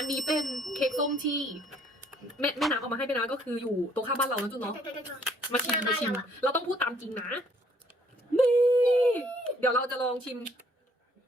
อันนี้เป็นเค้กส้มที่แม่แม่น้ำเอามาให้ไปนะก็คืออยู่ตรงข้ามบ้านเราแล้วจุนเนาะมาชิมมาชิม เราต้องพูดตามจริงนะนี่เดี๋ยวเราจะลองชิม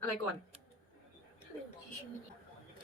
อะไรก่อน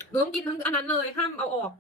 หนูต้องกินทั้งอันนั้นเลยห้ามเอาออก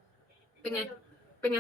เป็นไง เป็นไง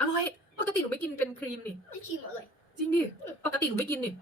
อร่อยปกติหนูไม่กินเป็นครีมนี่ไม่ชิมอร่อยจริงดิปกติหนูไม่กินนี่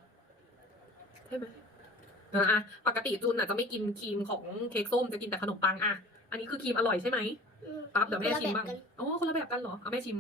ใช่ไหมอะอะปกติจูนอะจะไม่กินครีมของเค้กส้มจะกินแต่ขนมปังอะอันนี้คือครีมอร่อยใช่ไหม ปั๊บเดี๋ยวแม่ชิมบ้างอ๋อคนละแบบกันเหรอเอาแม่ชิม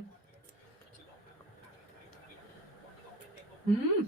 อืม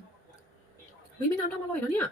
เฮ้ยแม่น้ำทำอร่อยแล้วเนี่ย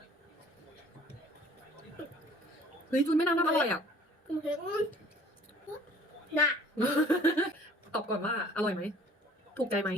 เฮ้ยจูนแม่น้ำทำอร่อยอะคุณเห็นน่ะตอบก่อนว่าอร่อยไหม ถูกใจไหม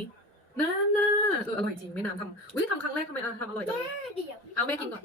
น่าน่าเอออร่อยจริงแม่น้ำทำอุ้ยทำครั้งแรกทำไมอะทำอร่อยจังเลยเดี๋ยวเอาแม่กินก่อน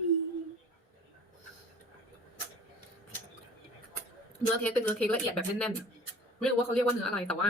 เนื้อเค้กเป็นเนื้อเค้กละเอียดแบบแน่นๆ ไม่รู้ว่าเขาเรียกว่าเนื้ออะไรแต่ว่า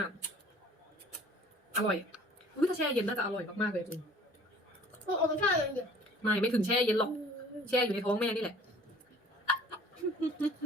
อร่อยอุ้ยถ้าแช่เย็นน่าจะอร่อยมากๆเลยจริงต้องเอาไปใช่เลยเดี๋ยวไม่ไม่ถึงแช่เย็นหรอกแช่อยู่ในท้องแม่นี่แหละ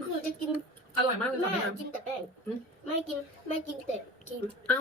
คือจะกินอร่อยมากเลยแม่ค่ะแม่น้กินแต่แป้งอืมแม่กินแม่กินแต่กินำเอ้า